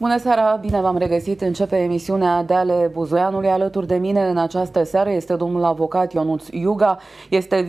Bună seara, bine v-am regăsit. Începe emisiunea de ale Buzoianului. Alături de mine în această seară este domnul avocat Ionuț Iuga. Este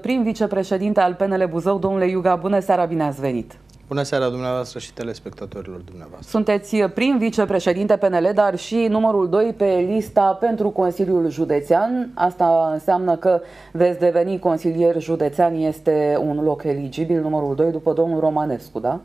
prim vicepreședinte al PNL Buzău. Domnule Iuga, bună seara, bine ați venit. Bună seara dumneavoastră și telespectatorilor dumneavoastră. Sunteți prim vicepreședinte PNL, dar și numărul 2 pe lista pentru Consiliul Județean. Asta înseamnă că veți deveni consilier județean, este un loc eligibil, numărul 2, după domnul Romanescu, da?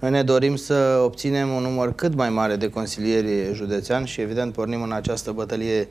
Noi ne dorim să obținem un număr cât mai mare de consilieri județeani și evident pornim în această bătălie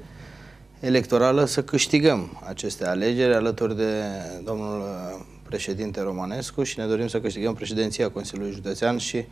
electorală să câștigăm aceste alegeri alături de domnul uh, președinte Romanescu și ne dorim să câștigăm președinția Consiliului Județean și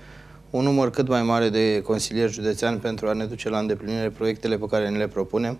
un număr cât mai mare de consilieri județeani pentru a ne duce la îndeplinire proiectele pe care ne le propunem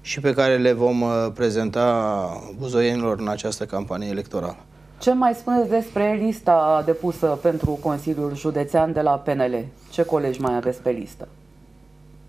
și pe care le vom uh, prezenta buzoienilor în această campanie electorală. Ce mai spuneți despre lista depusă pentru Consiliul Județean de la PNL? Ce colegi mai aveți pe listă?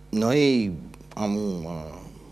Noi am uh,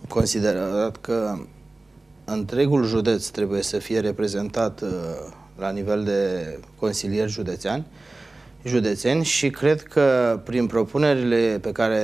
considerat că întregul județ trebuie să fie reprezentat uh, la nivel de consilieri județeani, județeni și cred că prin propunerile pe care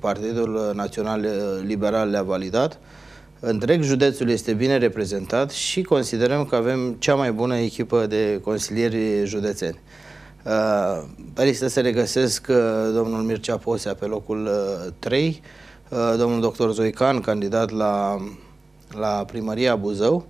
Partidul Național Liberal le-a validat, Întreg județul este bine reprezentat și considerăm că avem cea mai bună echipă de consilieri județeni. Uh, pe listă se regăsesc uh, domnul Mircea Posea pe locul 3, uh, domnul doctor Zoican, candidat la, la primăria Buzău,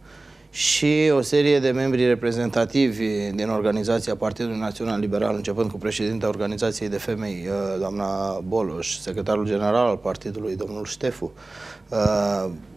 și o serie de membri reprezentativi din organizația Partidului Național Liberal, începând cu președinta organizației de femei, doamna Boloș, secretarul general al partidului, domnul Ștefu,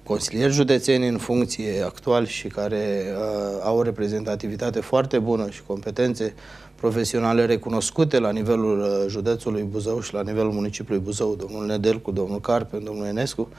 consilieri județeni în funcție actual și care uh, au o reprezentativitate foarte bună și competențe profesionale recunoscute la nivelul uh, județului Buzău și la nivelul municipiului Buzău, domnul Nedelcu, domnul Carpe, domnul Enescu,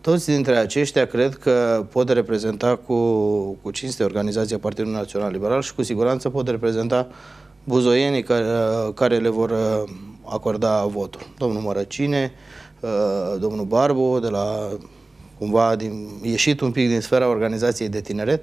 toți dintre aceștia cred că pot reprezenta cu, cu cinste organizația Partidului Național Liberal și cu siguranță pot reprezenta buzoienii care, uh, care le vor uh, acorda votul. Domnul Mărăcine, uh, domnul Barbu de la cumva din, ieșit un pic din sfera organizației de tineret,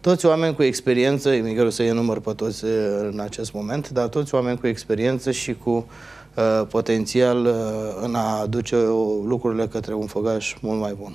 toți oameni cu experiență, e greu să număr pe toți uh, în acest moment, dar toți oameni cu experiență și cu uh, potențial uh, în a aduce lucrurile către un făgaș mult mai bun.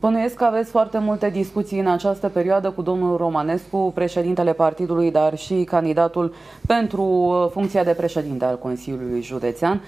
Bănuiesc că aveți foarte multe discuții în această perioadă cu domnul Romanescu, președintele partidului, dar și candidatul pentru uh, funcția de președinte al Consiliului Județean.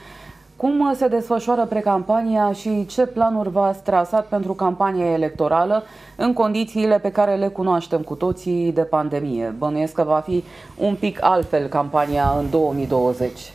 Cum se desfășoară precampania și ce planuri v-ați trasat pentru campania electorală în condițiile pe care le cunoaștem cu toții de pandemie? Bănuiesc că va fi un pic altfel campania în 2020.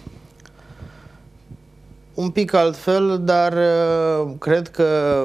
Un pic altfel, dar uh, cred că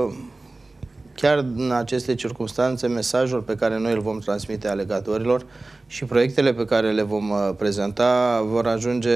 chiar în aceste circunstanțe, mesajul pe care noi îl vom transmite alegatorilor și proiectele pe care le vom uh, prezenta vor ajunge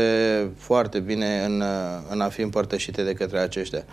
foarte bine în, uh, în a fi împărtășite de către aceștia.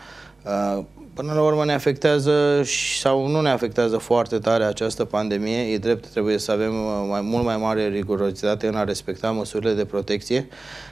Uh, până la urmă ne afectează sau nu ne afectează foarte tare această pandemie. E drept, trebuie să avem mai, mult mai mare rigurozitate în a respecta măsurile de protecție.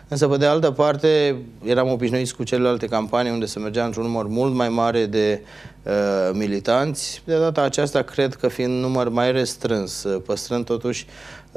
Însă, pe de altă parte, eram obișnuiți cu celelalte campanii unde se mergea într-un număr mult mai mare de uh, militanți. De data aceasta, cred că fiind număr mai restrâns, păstrând totuși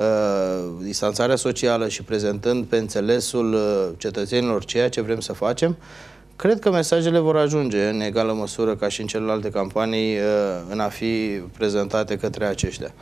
Uh, distanțarea socială și prezentând pe înțelesul uh, cetățenilor ceea ce vrem să facem, cred că mesajele vor ajunge în egală măsură ca și în celelalte campanii uh, în a fi prezentate către aceștia.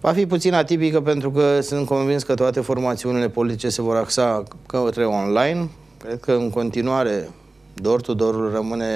Va fi puțin atipică pentru că sunt convins că toate formațiunile politice se vor axa către online. Cred că în continuare door-to-door rămâne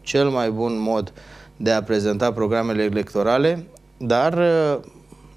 cel mai bun mod de a prezenta programele electorale, dar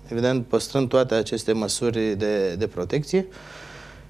evident păstrând toate aceste măsuri de, de protecție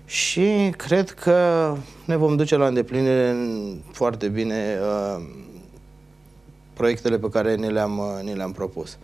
și cred că ne vom duce la îndeplinire foarte bine uh, proiectele pe care ne le-am, uh, le-am propus.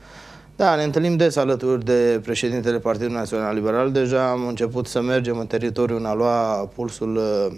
Da, ne întâlnim des alături de președintele Partidului Național Liberal. Deja am început să mergem în teritoriu, în a lua pulsul uh,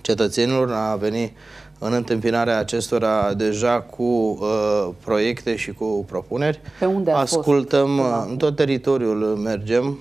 cetățenilor, a veni în întâmpinarea acestora deja cu uh, proiecte și cu propuneri. Pe unde a Ascultăm, fost? Uh, în tot teritoriul mergem,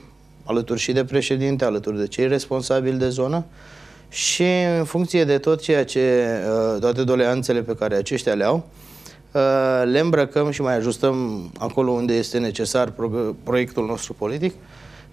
alături și de președinte, alături de cei responsabili de zonă. Și în funcție de tot ceea ce, uh, toate doleanțele pe care aceștia le au, uh, le îmbrăcăm și mai ajustăm acolo unde este necesar pro proiectul nostru politic,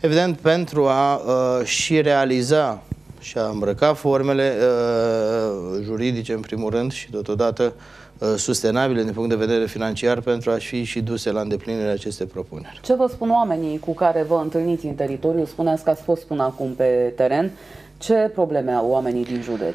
evident pentru a uh, și realiza și a îmbrăca formele uh, juridice în primul rând și totodată uh, sustenabile din punct de vedere financiar pentru a fi și duse la îndeplinire aceste propuneri. Ce vă spun oamenii cu care vă întâlniți în teritoriu? Spuneați că ați fost până acum pe teren. Ce probleme au oamenii din județ?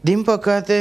Din păcate,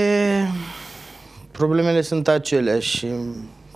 problemele sunt aceleași și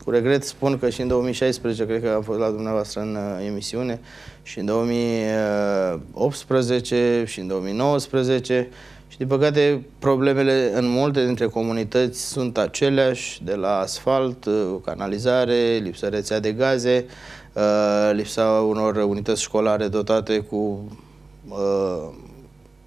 cu regret spun că și în 2016, cred că am fost la dumneavoastră în uh, emisiune, și în 2018 și în 2019 și din păcate problemele în multe dintre comunități sunt aceleași, de la asfalt, uh, canalizare, lipsa rețea de gaze, uh, lipsa unor unități școlare dotate cu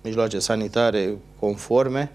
mijloace sanitare conforme.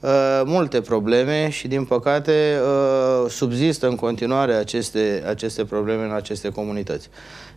Uh, multe probleme și, din păcate, uh, subzistă în continuare aceste, aceste probleme în aceste comunități.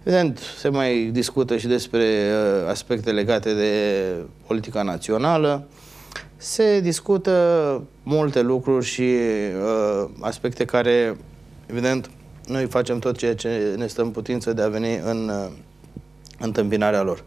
Evident, se mai discută și despre uh, aspecte legate de politica națională, se discută multe lucruri și uh, aspecte care, evident, noi facem tot ceea ce ne stă în putință de a veni în uh, întâmpinarea lor.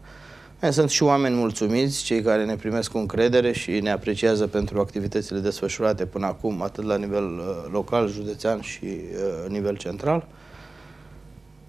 Sunt și oameni mulțumiți, cei care ne primesc cu încredere și ne apreciază pentru activitățile desfășurate până acum, atât la nivel uh, local, județean și uh, nivel central.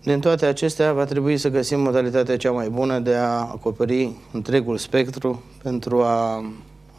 Din toate acestea, va trebui să găsim modalitatea cea mai bună de a acoperi întregul spectru pentru a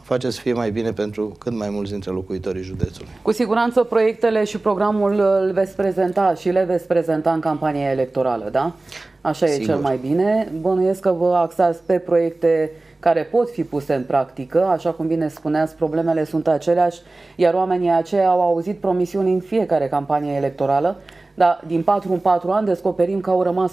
face să fie mai bine pentru cât mai mulți dintre locuitorii județului. Cu siguranță proiectele și programul îl veți prezenta și le veți prezenta în campania electorală, da? Așa Sigur. e cel mai bine. Bănuiesc că vă axați pe proiecte care pot fi puse în practică, așa cum bine spuneați, problemele sunt aceleași, iar oamenii aceia au auzit promisiuni în fiecare campanie electorală, dar din 4 în 4 ani descoperim că au rămas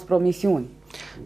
promisiuni.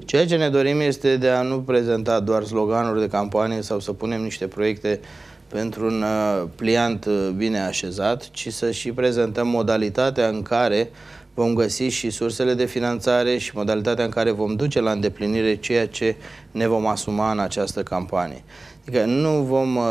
Ceea ce ne dorim este de a nu prezenta doar sloganuri de campanie sau să punem niște proiecte pentru un uh, pliant uh, bine așezat, ci să și prezentăm modalitatea în care vom găsi și sursele de finanțare și modalitatea în care vom duce la îndeplinire ceea ce ne vom asuma în această campanie. Adică nu vom uh,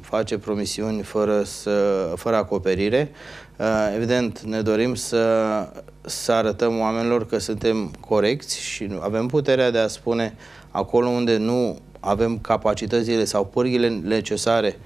face promisiuni fără, să, fără acoperire. Uh, evident, ne dorim să, să arătăm oamenilor că suntem corecți și avem puterea de a spune acolo unde nu avem capacitățile sau pârghile necesare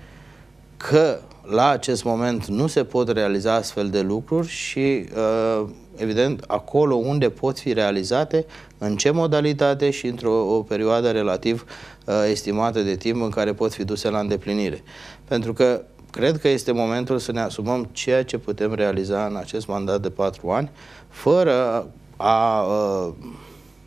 că la acest moment nu se pot realiza astfel de lucruri și uh, evident, acolo unde pot fi realizate, în ce modalitate și într-o perioadă relativ uh, estimată de timp în care pot fi duse la îndeplinire. Pentru că cred că este momentul să ne asumăm ceea ce putem realiza în acest mandat de patru ani, fără a uh,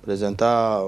prezenta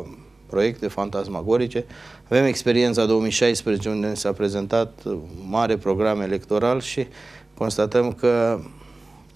proiecte fantasmagorice. Avem experiența 2016 unde s-a prezentat mare program electoral și constatăm că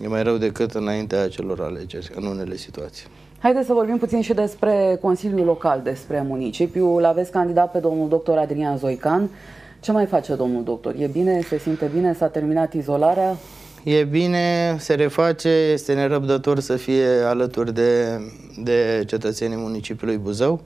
E mai rău decât înaintea acelor alegeri, în unele situații. Haideți să vorbim puțin și despre Consiliul Local, despre municipiu. L aveți candidat pe domnul doctor Adrian Zoican. Ce mai face domnul doctor? E bine? Se simte bine? S-a terminat izolarea? E bine, se reface, este nerăbdător să fie alături de, de cetățenii municipiului Buzău.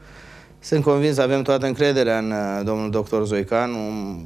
Sunt convins, avem toată încrederea în uh, domnul doctor Zoican, un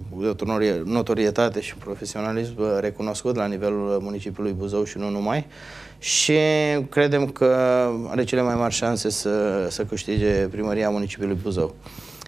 notorietate și profesionalism uh, recunoscut la nivelul municipiului Buzău și nu numai. Și credem că are cele mai mari șanse să, să câștige primăria municipiului Buzău.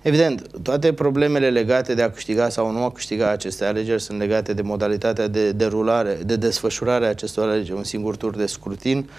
Evident, toate problemele legate de a câștiga sau nu a câștiga aceste alegeri sunt legate de modalitatea de derulare, de desfășurare a acestor alegeri. Un singur tur de scrutin,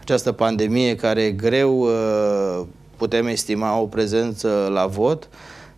această pandemie care e greu uh, putem estima o prezență la vot,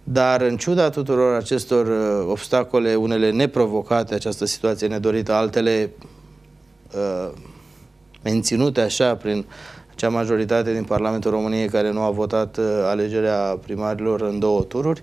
dar în ciuda tuturor acestor uh, obstacole, unele neprovocate, această situație nedorită, altele uh, menținute așa prin acea majoritate din Parlamentul României care nu a votat uh, alegerea primarilor în două tururi,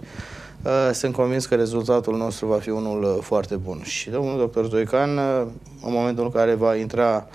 uh, sunt convins că rezultatul nostru va fi unul uh, foarte bun. Și domnul doctor Zoican, uh, în momentul în care va intra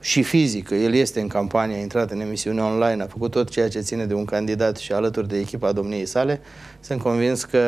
și fizic, el este în campanie, a intrat în emisiune online, a făcut tot ceea ce ține de un candidat și alături de echipa domniei sale, sunt convins că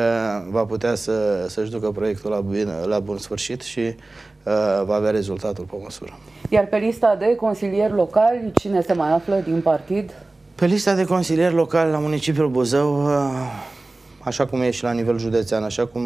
va putea să, să-și ducă proiectul la, bun, la bun sfârșit și uh, va avea rezultatul pe măsură. Iar pe lista de consilieri locali, cine se mai află din partid? Pe lista de consilieri locali la municipiul Buzău, uh, așa cum e și la nivel județean, așa cum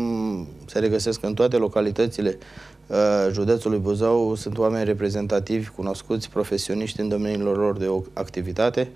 se regăsesc în toate localitățile uh, județului Buzău, sunt oameni reprezentativi, cunoscuți, profesioniști în domeniilor lor de activitate.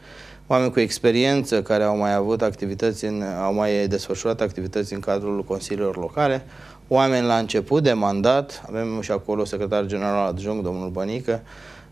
oameni cu experiență care au mai avut activități, în, au mai desfășurat activități în cadrul consiliilor locale, oameni la început de mandat, avem și acolo secretar general adjunct, domnul Bănică,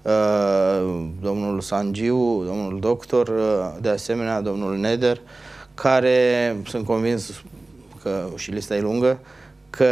uh, domnul Sangiu, domnul doctor, uh, de asemenea domnul Neder, care sunt convins că și lista e lungă, că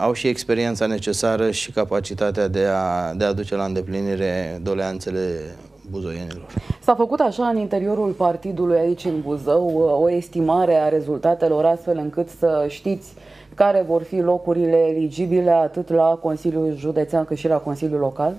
au și experiența necesară și capacitatea de a, de a duce la îndeplinire doleanțele buzoienilor. S-a făcut așa în interiorul partidului aici în Buzău o estimare a rezultatelor astfel încât să știți care vor fi locurile eligibile atât la Consiliul Județean cât și la Consiliul Local?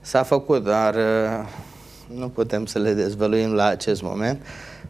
S-a făcut, dar uh, nu putem să le dezvăluim la acest moment.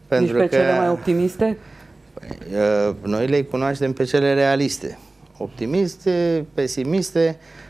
Pentru Nici pe că, cele mai optimiste? Păi, uh, noi le cunoaștem pe cele realiste. Optimiste, pesimiste, uh,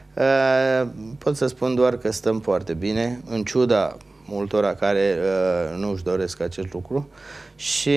pot să spun doar că stăm foarte bine, în ciuda multora care nu își doresc acest lucru și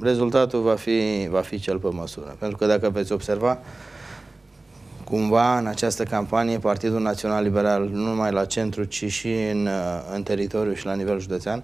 rezultatul va fi, va fi cel pe măsură. Pentru că dacă veți observa, cumva în această campanie Partidul Național Liberal, nu numai la centru, ci și în, în teritoriu și la nivel județean,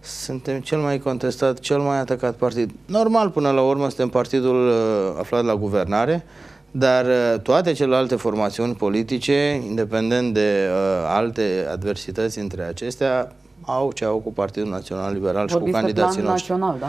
suntem cel mai contestat, cel mai atacat partid. Normal, până la urmă, suntem partidul uh, aflat la guvernare, dar uh, toate celelalte formațiuni politice, independent de uh, alte adversități între acestea, au ce au cu Partidul Național Liberal Vorbiți și cu candidații noștri. național, da?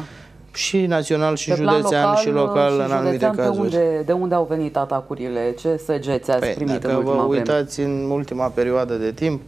Și național și pe județean local, și local și în anumite cazuri. Unde, de unde au venit atacurile? Ce săgeți ați păi, primit dacă în vă uitați vreme? în ultima perioadă de timp,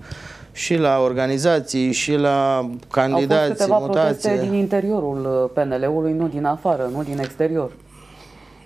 și la organizații, și la candidați, Au fost câteva mutație. proteste din interiorul uh, PNL-ului, nu din afară, nu din exterior.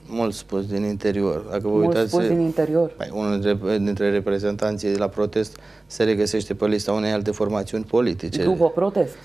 Mult spus din interior. Dacă vă Mult uitați, spus din interior. Păi, unul dintre, dintre reprezentanții de la protest se regăsește pe lista unei alte formațiuni politice. După protest.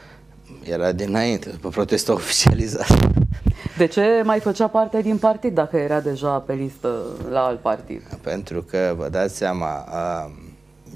Era dinainte, după protestul oficializat. De ce mai făcea parte din partid dacă era deja pe listă la alt partid? Pentru că, vă dați seama,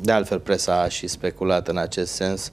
de altfel presa a și speculat în acest sens,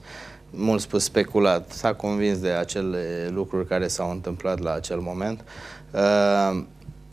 mult spus speculat, s-a convins de acele lucruri care s-au întâmplat la acel moment.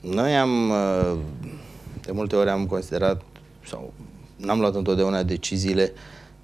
Noi am, de multe ori am considerat, sau n-am luat întotdeauna deciziile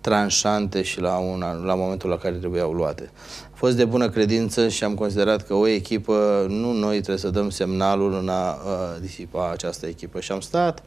tranșante și la, una, la momentul la care trebuiau luate. A fost de bună credință și am considerat că o echipă, nu noi trebuie să dăm semnalul în a uh, disipa această echipă. Și am stat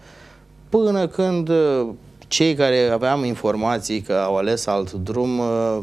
până când uh, cei care aveam informații că au ales alt drum uh,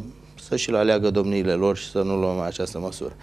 să și-l aleagă domniile lor și să nu luăm această măsură.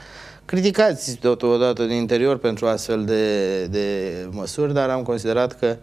Criticați totodată din interior pentru astfel de, de măsuri, dar am considerat că uh,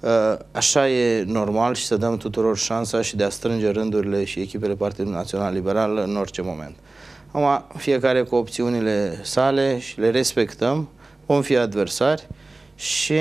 Uh, așa e normal și să dăm tuturor șansa și de a strânge rândurile și echipele Partidului Național Liberal în orice moment. Acum, fiecare cu opțiunile sale și le respectăm, vom fi adversari și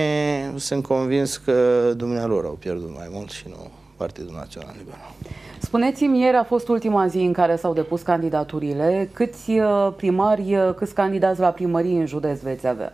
sunt convins că dumnealor au pierdut mai mult și nu Partidul Național Liberal. Spuneți-mi, ieri a fost ultima zi în care s-au depus candidaturile. Câți uh, primari, uh, câți candidați la primărie în județ veți avea?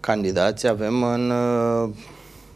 Candidați avem în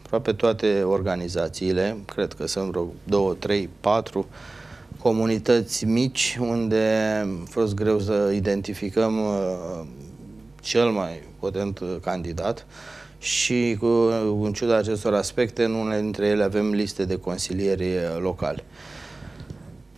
aproape toate organizațiile, cred că sunt vreo două, trei, patru comunități mici unde a fost greu să identificăm uh, cel mai potent candidat și cu, în ciuda acestor aspecte, în unele dintre ele avem liste de consilieri locale.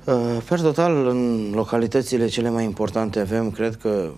Uh, per total, în localitățile cele mai importante avem, cred că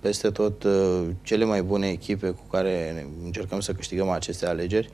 peste tot uh, cele mai bune echipe cu care încercăm să câștigăm aceste alegeri,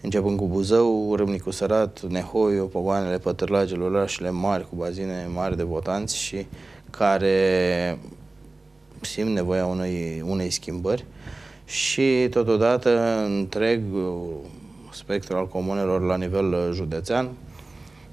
începând cu Buzău, Râmnicu Sărat, Nehoiu, Pogoanele Pătărlagelor, orașele mari cu bazine mari de votanți și care simt nevoia unei, unei schimbări și totodată întreg spectrul al comunelor la nivel județean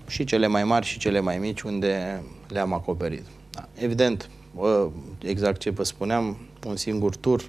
și cele mai mari și cele mai mici unde le-am acoperit. Evident, exact ce vă spuneam, un singur tur.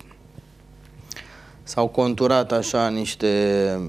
S-au conturat așa niște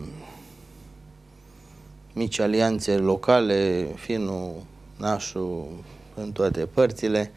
mici alianțe locale, Finul, Nașul, în toate părțile.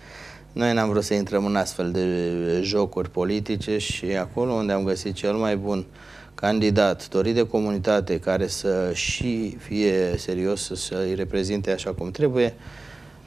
Noi n-am vrut să intrăm în astfel de jocuri politice și acolo unde am găsit cel mai bun candidat, dorit de comunitate, care să și fie serios, să îi reprezinte așa cum trebuie,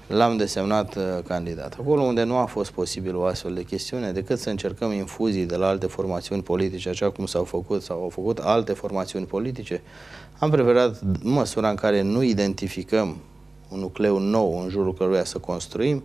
l-am desemnat uh, candidat. Acolo unde nu a fost posibil o astfel de chestiune, decât să încercăm infuzii de la alte formațiuni politice, așa cum s-au făcut sau au făcut alte formațiuni politice, am preferat măsura în care nu identificăm un nucleu nou în jurul căruia să construim,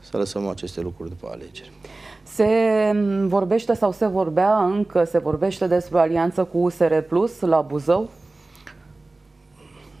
să lăsăm aceste lucruri după alegeri. Se vorbește sau se vorbea încă, se vorbește despre o alianță cu USR Plus la Buzău?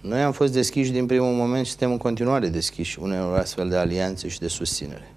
Noi am fost deschiși din primul moment și suntem în continuare deschiși unor astfel de alianțe și de susținere.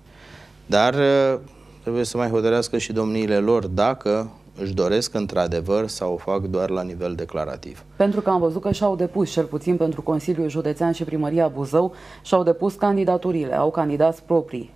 Dar uh, trebuie să mai hotărească și domniile lor dacă își doresc într-adevăr sau o fac doar la nivel declarativ. Pentru că am văzut că și-au depus, cel puțin pentru Consiliul Județean și Primăria Buzău, și-au depus candidaturile, au candidați proprii.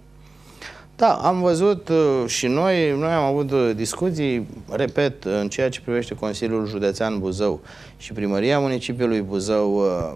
Da, am văzut uh, și noi, noi am avut uh, discuții, repet, în ceea ce privește Consiliul Județean Buzău și Primăria Municipiului Buzău, uh,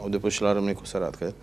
au depus și la Râmnicu Sărat, cred.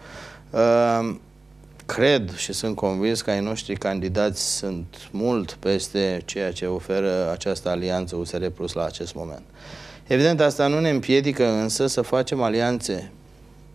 Cred și sunt convins că ai noștri candidați sunt mult peste ceea ce oferă această alianță USR Plus la acest moment. Evident, asta nu ne împiedică însă să facem alianțe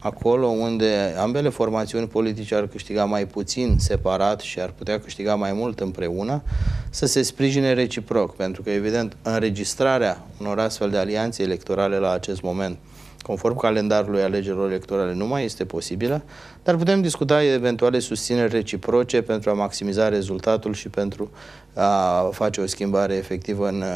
acolo unde ambele formațiuni politice ar câștiga mai puțin separat și ar putea câștiga mai mult împreună, să se sprijine reciproc, pentru că, evident, înregistrarea unor astfel de alianțe electorale la acest moment, conform calendarului alegerilor electorale, nu mai este posibilă, dar putem discuta eventuale susțineri reciproce pentru a maximiza rezultatul și pentru a face o schimbare efectivă în,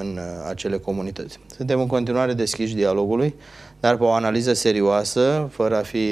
în acele comunități. Suntem în continuare deschiși dialogului, dar pe o analiză serioasă, fără a fi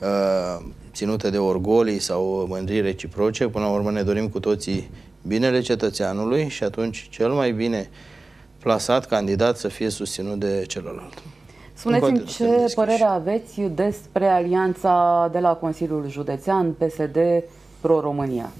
uh, ținută de orgolii sau mândrii reciproce. Până la urmă ne dorim cu toții binele cetățeanului și atunci cel mai bine plasat candidat să fie susținut de celălalt. Spuneți-mi ce părere aveți despre alianța de la Consiliul Județean PSD Pro-România?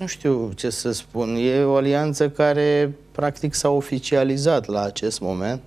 nu știu ce să spun, e o alianță care practic s-a oficializat la acest moment,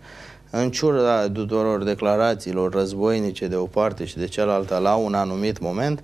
în ciuda tuturor declarațiilor războinice de o parte și de cealaltă la un anumit moment,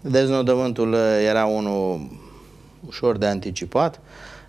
deznodământul era unul ușor de anticipat.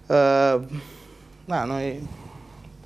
Uh, da, noi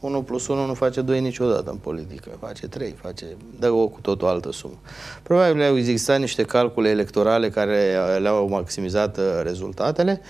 1 plus 1 nu face 2 niciodată în politică, face 3, face, dă o cu tot o altă sumă. Probabil au existat niște calcule electorale care le-au maximizat uh, rezultatele.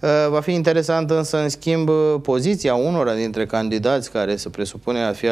Uh, va fi interesant însă, în schimb, poziția unora dintre candidați care se presupune a fi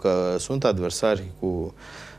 că sunt adversari cu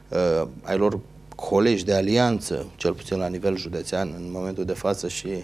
uh, ai lor colegi de alianță, cel puțin la nivel județean în momentul de față și uh,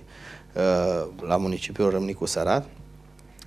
la municipiul Râmnicu Sarat.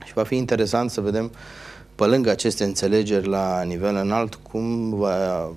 Și va fi interesant să vedem uh, pe lângă aceste înțelegeri la nivel înalt, cum va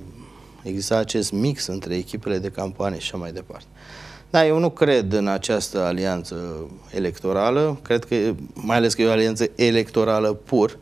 exista acest mix între echipele de campanie și așa mai departe. Da, eu nu cred în această alianță electorală, cred că, mai ales că e o alianță electorală pur,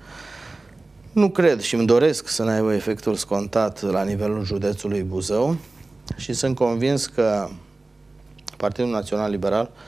nu cred și îmi doresc să n-aibă efectul scontat la nivelul județului Buzău și sunt convins că Partidul Național Liberal uh,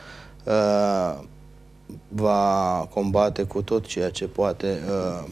va combate cu tot ceea ce poate uh,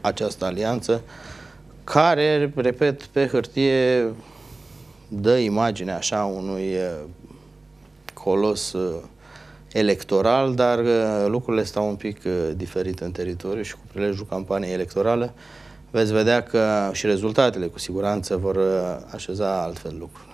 această alianță, care, repet, pe hârtie dă imagine așa unui colos electoral, dar lucrurile stau un pic diferite în teritoriu și cu prilejul campaniei electorale veți vedea că și rezultatele cu siguranță vor așeza altfel lucrurile.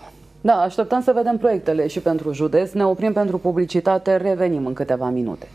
Da, așteptăm să vedem proiectele și pentru județ. Ne oprim pentru publicitate, revenim în câteva minute.